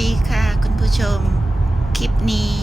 ดีค่ะ คุณผู้ชม คลิปนี้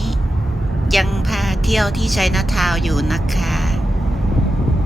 ยังพาเที่ยวที่ชัยนาทาวอยู่นะคะ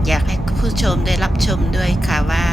อยากให้คุณผู้ชมได้รับชมด้วยค่ะว่า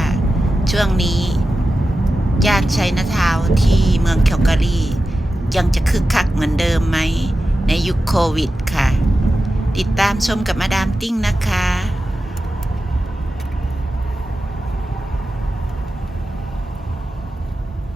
ช่วงนี้ ย่านชัยนาทาวที่เมืองแคลการียังจะคึกคักเหมือนเดิมไหม ในยุคโควิดค่ะ ติดตามชมกับมาดามติ้งนะคะ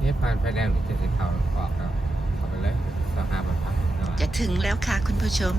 นี่ ผ่านไฟแดงหรือจะสีเทาออกแล้วเข้าไปเลยสหาบันพักจะถึงแล้วค่ะคุณผู้ชม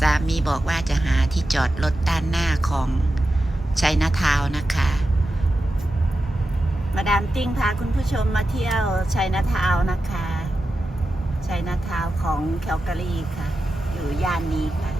สามีบอกว่าจะหาที่จอดรถด้านหน้าของชัยนาทาวน์นะคะ มาดามติ้งพาคุณผู้ชมมาเที่ยวชัยนาทาวน์นะคะชัยนาทาวน์ของแคลการีค่ะ อยู่ย่านนี้ค่ะ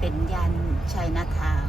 เป็นย่านชัยนาทาว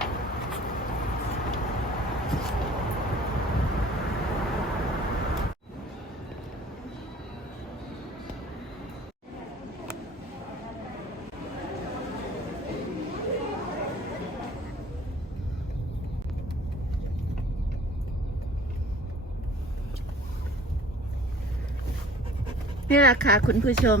นี่แหละค่ะคุณผู้ชม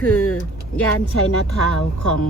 คือย่านชัยนาทาวน์ของ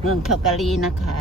เมืองแคลการีนะคะ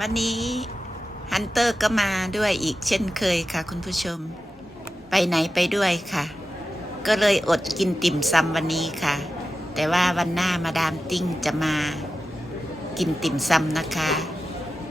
วันนี้ฮันเตอร์ก็มาด้วยอีกเช่นเคยค่ะคุณผู้ชม ไปไหนไปด้วยค่ะ ก็เลยอดกินติ่มซำวันนี้ค่ะ แต่ว่าวันหน้ามาดามติ้งจะมากินติ่มซำนะคะ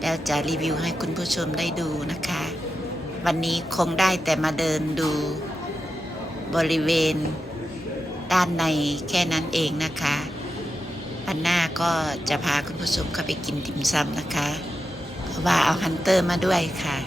แล้วจะรีวิวให้คุณผู้ชมได้ดูนะคะ วันนี้คงได้แต่มาเดินดูบริเวณด้านในแค่นั้นเองนะคะ วันหน้าก็จะพาคุณผู้ชมเข้าไปกินติ่มซำนะคะ เพราะว่าเอาฮันเตอร์มาด้วยค่ะ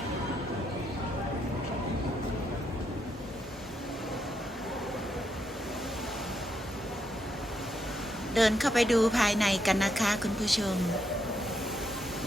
เดินเข้าไปดูภายในกันนะคะคุณผู้ชม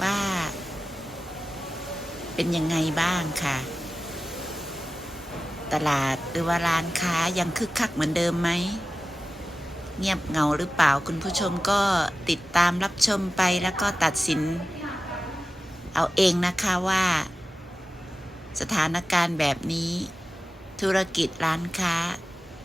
ว่า เป็นยังไงบ้างค่ะ ตลาดหรือว่าร้านค้ายังคึกคักเหมือนเดิมไหม เงียบเหงาหรือเปล่าคุณผู้ชมก็ติดตามรับชมไปแล้วก็ตัดสิน เอาเองนะคะว่า สถานการณ์แบบนี้ ธุรกิจร้านค้า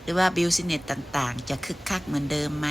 หรือว่าบิวสิเนสต่าง ๆ จะคึกคักเหมือนเดิมไหม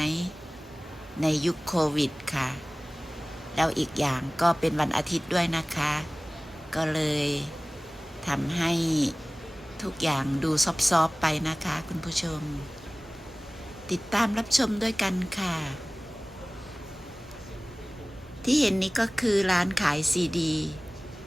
ในยุคโควิดค่ะ แล้วอีกอย่างก็เป็นวันอาทิตย์ด้วยนะคะ ก็เลยทำให้ทุกอย่างดูซอฟๆไปนะคะ คุณผู้ชม ติดตามรับชมด้วยกันค่ะ ที่เห็นนี้ก็คือร้านขายซีดี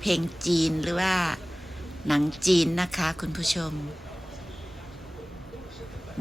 เพลงจีนหรือว่าหนังจีนนะคะคุณผู้ชม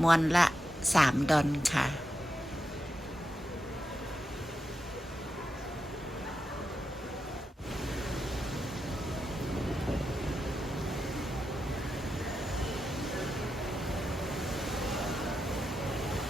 มวนละสามดอนค่ะ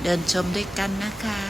เดินชมด้วยกันนะคะ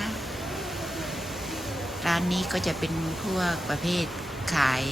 ร้านนี้ก็จะเป็นพวกประเภทขาย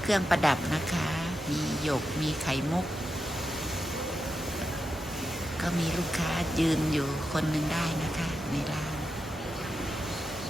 เครื่องประดับนะคะ มีหยก มีไข่มุก ก็มีลูกค้ายืนอยู่คนหนึ่งได้นะคะในร้าน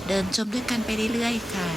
เดินชมด้วยกันไปเรื่อยๆค่ะ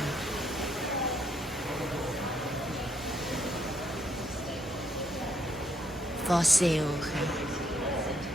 for sale ค่ะ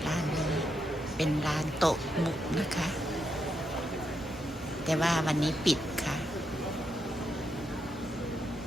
ร้านนี้ เป็นร้านโต๊ะมุกนะคะ แต่ว่าวันนี้ปิดค่ะ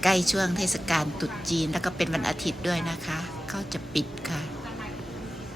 ใกล้ช่วงเทศกาลตรุษจีนแล้วก็เป็นวันอาทิตย์ด้วยนะคะ เขาจะปิดค่ะ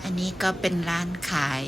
อันนี้ก็เป็นร้านขาย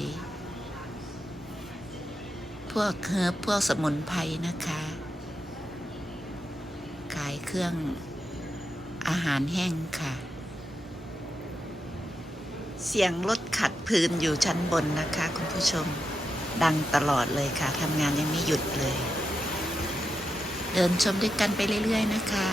พวกเฮิร์บพวกสมุนไพรนะคะ ขายเครื่องอาหารแห้งค่ะ เสียงรถขัดพื้นอยู่ชั้นบนนะคะ คุณผู้ชมดังตลอดเลยค่ะทำงานยังไม่หยุดเลย เดินชมด้วยกันไปเรื่อย ๆ นะคะ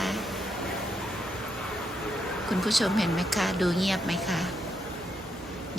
คุณผู้ชมเห็นไหมคะ ดูเงียบไหมคะ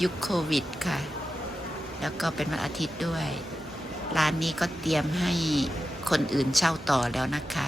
ยุคโควิดค่ะ แล้วก็เป็นวันอาทิตย์ด้วย ร้านนี้ก็เตรียมให้คนอื่นเช่าต่อแล้วนะคะ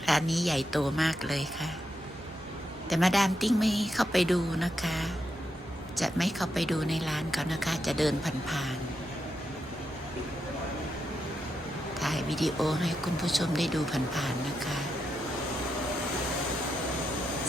ร้านนี้ใหญ่โตมากเลยค่ะ แต่มาดามติ้งไม่เข้าไปดูนะคะ จะไม่เข้าไปดูในร้านเขานะคะ จะเดินผ่านๆ ถ่ายวิดีโอให้คุณผู้ชมได้ดูผ่านๆนะคะ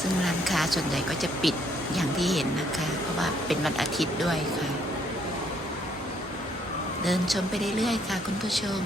ซึ่งร้านค้าส่วนใหญ่ก็จะปิดอย่างที่เห็นนะคะ เพราะว่าเป็นวันอาทิตย์ด้วยค่ะ เดินชมไปเรื่อยๆค่ะคุณผู้ชม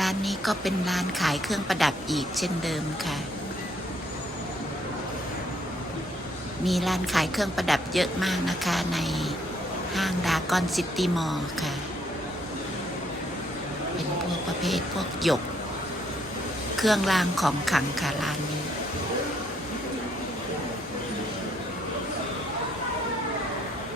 ร้านนี้ก็เป็นร้านขายเครื่องประดับอีกเช่นเดิมค่ะ มีร้านขายเครื่องประดับเยอะมากนะคะในห้างดากอนซิตี้มอลล์ค่ะ เป็นพวกประเภทพวกหยก เครื่องรางของขลังค่ะร้านนี้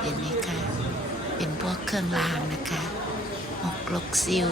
เห็นไหมคะ เป็นพวกเครื่องรางนะคะ กลกซิ่ว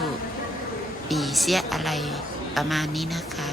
ปีเสียอะไรประมาณนี้นะคะ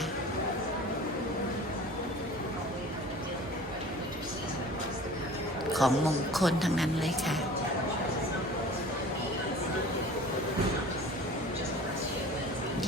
ของมงคลทั้งนั้นเลยค่ะ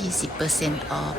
20%ออฟ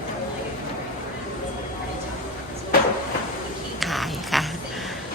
ขายค่ะ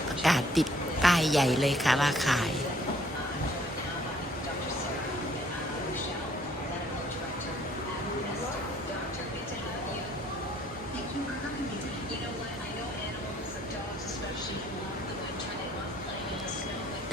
ประกาศติดป้ายใหญ่เลยค่ะว่าขาย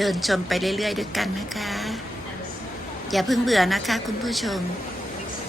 เดินชมไปเรื่อยๆด้วยกันนะคะ อย่าเพิ่งเบื่อนะคะ คุณผู้ชม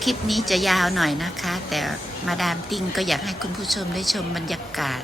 คลิปนี้จะยาวหน่อยนะคะ แต่มาดามติ้งก็อยากให้คุณผู้ชมได้ชมบรรยากาศ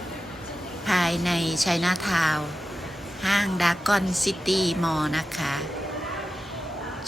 ภายในชัยนาทาวน์ห้างดากอนซิตี้มอลนะคะ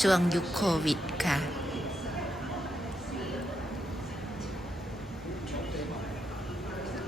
ช่วงยุคโควิดค่ะ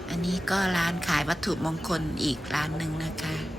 อันนี้ก็ร้านขายวัตถุมงคลอีกร้านหนึ่งนะคะ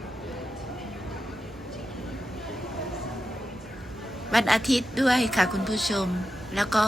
วันอาทิตย์ด้วยค่ะคุณผู้ชม แล้วก็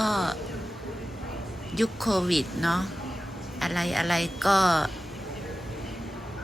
ยุคโควิดเนาะอะไรอะไรก็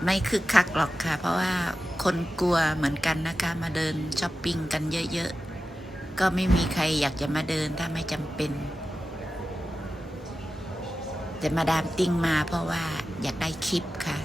ไม่คึกคักหรอกค่ะ เพราะว่าคนกลัวเหมือนกันนะคะ มาเดินช้อปปิ้งกันเยอะๆ ก็ไม่มีใครอยากจะมาเดินถ้าไม่จำเป็น แต่มาดามติ้งมาเพราะว่าอยากได้คลิปค่ะ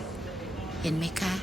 เห็นไหมคะ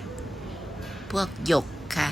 พวกหยกค่ะ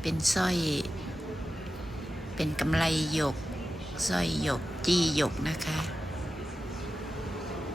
เป็นสร้อย เป็นกำไรหยกสร้อยหยก จี้หยกนะคะ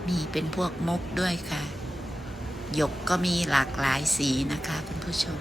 มีเป็นพวกมุกด้วยค่ะหยกก็มีหลากหลายสีนะคะคุณผู้ชม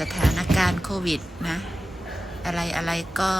สถานการณ์โควิดนะ อะไรอะไรก็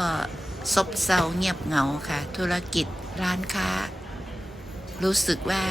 ซบเซาเงียบเหงาค่ะ ธุรกิจร้านค้า รู้สึกว่า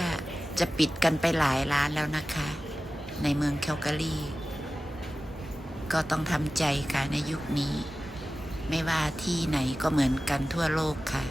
จะปิดกันไปหลายร้านแล้วนะคะ ในเมืองแคลการีก็ต้องทำใจค่ะในยุคนี้ ไม่ว่าที่ไหนก็เหมือนกันทั่วโลกค่ะ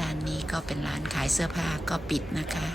ร้านนี้ก็เป็นร้านขายเสื้อผ้าก็ปิดนะคะ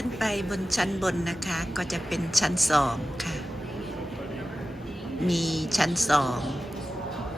ขึ้นไปบนชั้นบนนะคะ ก็จะเป็นชั้นสองค่ะ มีชั้นสอง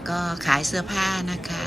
ก็ขายเสื้อผ้านะคะ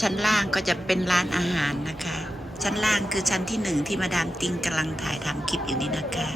ชั้นล่างก็จะเป็นร้านอาหารนะคะ ชั้นล่างคือชั้นที่หนึ่งที่มาดามติงกำลังถ่ายทำคลิปอยู่นี้นะคะ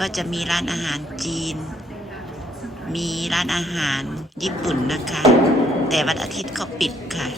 ก็จะมีร้านอาหารจีน มีร้านอาหารญี่ปุ่นนะคะ แต่วันอาทิตย์เขาปิดค่ะ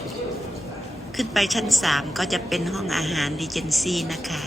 ขึ้นไปชั้นสามก็จะเป็นห้องอาหารดีเจนซี่นะคะ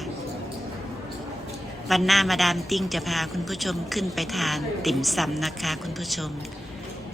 วันหน้ามาดามติ้งจะพาคุณผู้ชมขึ้นไปทานติ่มซำนะคะ คุณผู้ชม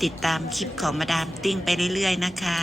ติดตามคลิปของมาดามติ้งไปเรื่อย ๆ นะคะ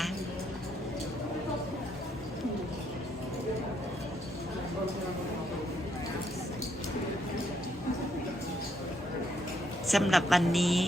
สำหรับวันนี้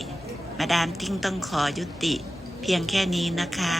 มาดามติ้งต้องขอยุติเพียงแค่นี้นะคะ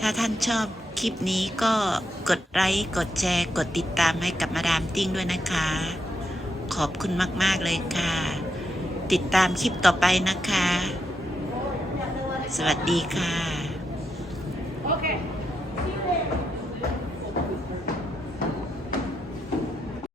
ถ้าท่านชอบคลิปนี้ก็กดไลค์ กดแชร์ กดติดตามให้กับมาดามติ้งด้วยนะคะ ขอบคุณมาก ๆ เลยค่ะ ติดตามคลิปต่อไปนะคะ สวัสดีค่ะ